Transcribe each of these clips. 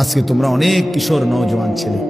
আজকে তোমরা অনেক কিশোর, নওজোয়ান ছেলে।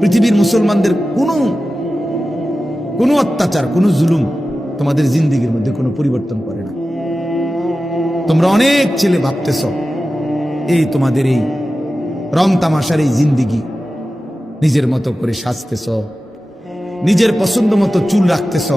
পৃথিবীর মুসলমানদের কোনো কোনো অত্যাচার, কোনো জুলুম তোমাদের জিন্দিগির মধ্যে কোনো পরিবর্তন করে না। তোমরা অনেক ছেলে ভাবতেছ, এই তোমাদের এই রং তামাশার এই জিন্দিগি নিজের মতো করে সাজতেছ, নিজের পছন্দ মতো চুল রাখতেছ,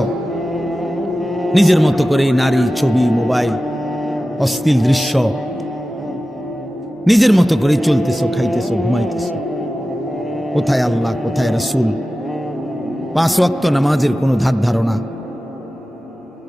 নিজের মতো করে নারী, ছবি, মোবাইল, অশ্লীল দৃশ্য নিজের মতো করে চলতেছ, খাইতেছ, ঘুমাইতেছ। কোথায় আল্লাহ, কোথায় রসুল? পাঁচ ওয়াক্ত নামাজের কোনো ধার ধারণা?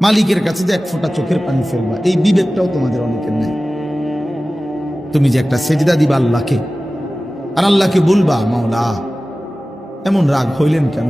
মালিকের কাছে যে এক ফোঁটা চোখের পানি ফেলবা, এই বিবেকটাও তোমাদের অনেকের নাই। তুমি যে একটা সেজদা দিবা আল্লাহকে, আর আল্লাহকে বলবা, মাওলা, এমন রাগ হইলেন কেন?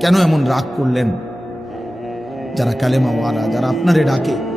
কেন এমন রাগ করলেন? যারা কালেমাওয়ালা, যারা আপনারে ডাকে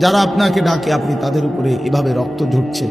যারা আপনাকে ডাকে, আপনি তাদের উপরে এভাবে রক্ত ঝরছে।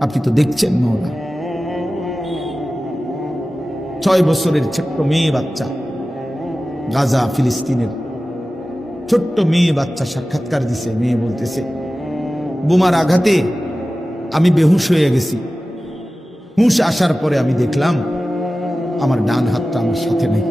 আপনি তো দেখছেন মাওলা। ছয় বছরের ছোট্ট মেয়ে বাচ্চা গাজা, ফিলিস্তিনের। ছোট্ট মেয়ে বাচ্চা সাক্ষাৎকার দিছে, মেয়ে বলতেছে, বোমার আঘাতে আমি বেহুশ হয়ে গেছি। হুঁশ আসার পরে আমি দেখলাম, আমার ডান হাতটা আমার সাথে নেই।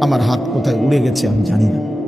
আমার হাত কোথায় উড়ে গেছে আমি জানি না।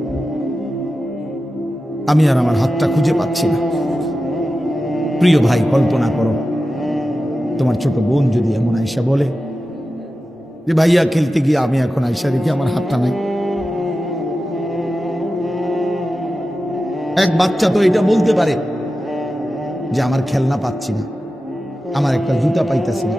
আমি আর আমার হাতটা খুঁজে পাচ্ছি না। প্রিয় ভাই, কল্পনা করো, তোমার ছোট বোন যদি এমন আয়সা বলে যে, ভাইয়া, খেলতে গিয়ে আমি এখন আয়সা দেখি আমার হাতটা নাই। এক বাচ্চা তো এটা বলতে পারে যে, আমার খেলনা পাচ্ছি না, আমার একটা জুতা পাইতেছি না।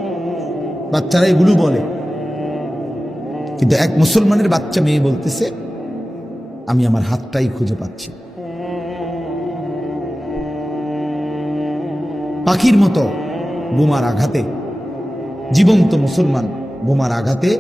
বাচ্চারা এগুলো বলে। কিন্তু এক মুসলমানের বাচ্চা মেয়ে বলতেছে, আমি আমার হাতটাই খুঁজে পাচ্ছি পাখির মতো বোমার আঘাতে, জীবন্ত মুসলমান বোমার আঘাতে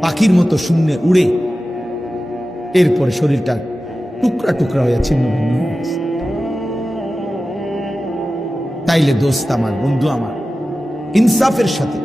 পাখির মতো শূন্যে উড়ে এরপরে শরীরটা টুকরা টুকরা হয়ে ছিন্ন ভিন্ন হয়ে তাইলে দোস্ত আমার, বন্ধু আমার, ইনসাফের সাথে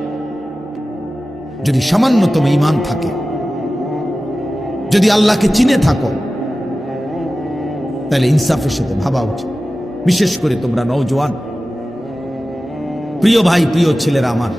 যদি সামান্যতম ইমান থাকে, যদি আল্লাহকে চিনে থাকো তাহলে ইনসাফের সাথে ভাবা উচিত। বিশেষ করে তোমরা নওজোয়ান। প্রিয় ভাই, প্রিয় ছেলেরা আমার,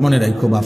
মনে রাখো বাফ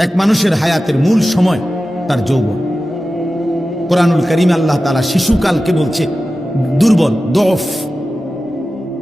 এক মানুষের হায়াতের মূল সময় তার যৌবন। কোরআনুল করিম আল্লাহ তালা শিশুকালকে বলছে, দুর্বল, দফ।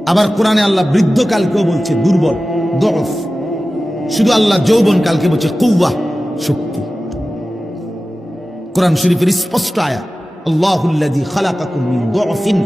আবার কোরআনে আল্লাহ বৃদ্ধকালকেও বলছে, দুর্বল, দফ। শুধু আল্লাহ যৌবন কালকে বলছে কৌয়া শক্তি। কোরআন শরীফের স্পষ্ট আয়া আল্লাহুল্লাযী খালাকাকুম দুআফিন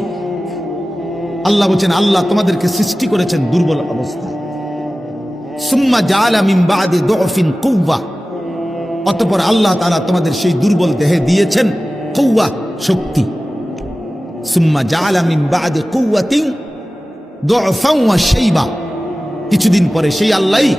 আল্লাহ বলছেন, আল্লাহ তোমাদেরকে সৃষ্টি করেছেন দুর্বল অবস্থায় সুম্মা বাদি দুআফিন কুওয়া। আল্লাহ তাআলা তোমাদের সেই দুর্বল দেহে দিয়েছেন কুওয়া, শক্তি। সুম্মা জাআলা মিন বাদি কুওয়াতিন দুআফান ওয়া শাইবা। কিছুদিন পরে সেই আল্লাহই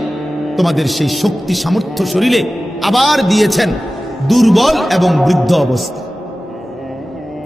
তোমাদের সেই শক্তি, সামর্থ্য শরীরে আবার দিয়েছেন দুর্বল এবং বৃদ্ধ অবস্থা।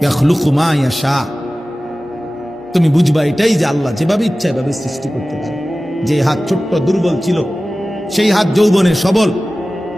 ইয়াখলুকু মা ইয়াশা। তুমি বুঝবা এটাই যে আল্লাহ যেভাবে ইচ্ছা এভাবে সৃষ্টি করতে পারে। যে হাত ছোট্ট, দুর্বল ছিল, সেই হাত যৌবনে সবল,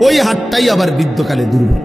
ওই হাতটাই আবার বৃদ্ধকালে দুর্বল।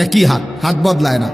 একই হাত হাত বদলায় না।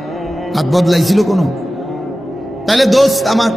হাত বদলাইছিল কোনো? তাহলে দোস্ত আমার।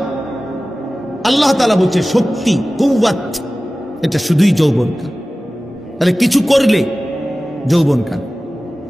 আল্লাহ তালা বলছে, শক্তি কৌবাত এটা শুধুই যৌবনকাল তাহলে কিছু করলে যৌবনকাল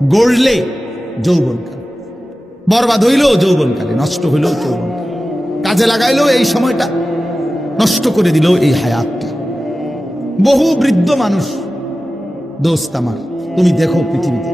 গড়লে যৌবনকাল বরবাদ হইলেও যৌবনকালে নষ্ট হইলেও যৌবনকালে কাজে লাগাইলেও এই সময়টা নষ্ট করে দিল এই হায়াতটা। বহু বৃদ্ধ মানুষ, দোস্ত আমার, তুমি দেখো পৃথিবীতে।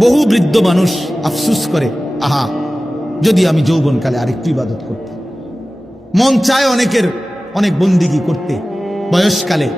বহু বৃদ্ধ মানুষ আফসুস করে, আহা, যদি আমি যৌবনকালে আরেকটু ইবাদত করতাম। মন চায় অনেকের অনেক বন্দিগি করতে, বয়সকালে,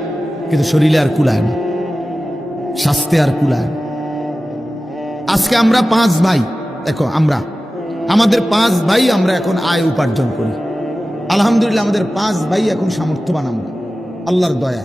কিন্তু শরীরে আর কুলায় না, স্বাস্থ্যে আর কুলায় না। আজকে আমরা পাঁচ ভাই, দেখো আমরা আমাদের পাঁচ ভাই আমরা এখন আয় উপার্জন করি। আলহামদুলিল্লাহ, আমাদের পাঁচ ভাই এখন সামর্থ্যবান আমরা। আল্লাহর দয়া।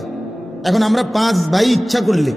এখন আমরা পাঁচ ভাই ইচ্ছা করলে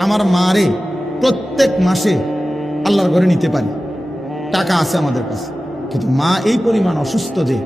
আমার মারে প্রত্যেক মাসে আল্লাহর ঘরে নিতে পারি। টাকা আছে আমাদের কাছে। কিন্তু মা এই পরিমাণ অসুস্থ যে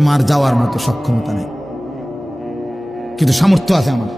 মার যাওয়ার মতো সক্ষমতা নেই। কিন্তু সামর্থ্য আছে আমার।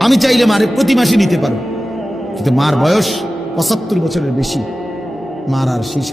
আমি চাইলে মারে প্রতি মাসে নিতে পারব। কিন্তু মার বয়স পঁচাত্তর বছরের বেশি। মারার সেই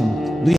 দুই